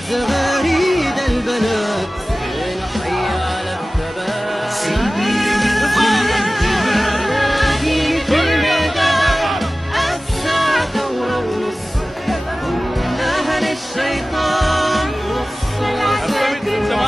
شبت زغاريد البنات. حي على الثبات نادي في الميدان الساعة ثورة ونص أهل الشيطان رص العساكر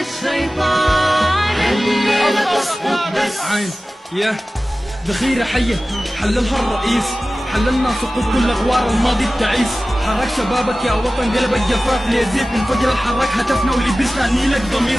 الشيطان الليلة تسقط بس. عين. يا. ذخيرة حية حللها الرئيس حللنا سقوط كل أغوار الماضي التعيس حرك شبابك يا وطن قلب الجفاف. ليزيد من فجر الحراك هتفنا ولبسنا نيلك ضمير.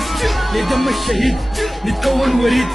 لدم الشهيد؟ نتكون وريد.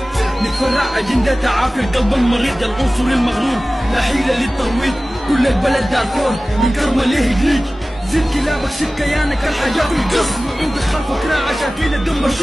نتفرع أجندة تعافي القلب المريض. العنصر المغرور. لا حيلة للترويض كل البلد دارفور. من كرمة ليه جليج زد كلابك شد كيانك. الحاجات القصر عندك خلفك راعة شايفين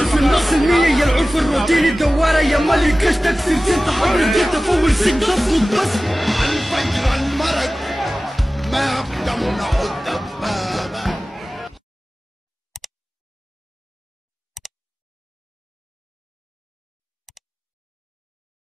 ننشر في النص المية يا العرف الروتيني الدوارة يا ملك كشتك سلسلة حمر جيت فول سيك تسقط بس. عن فجر المرض ما بتمنعه الدباب.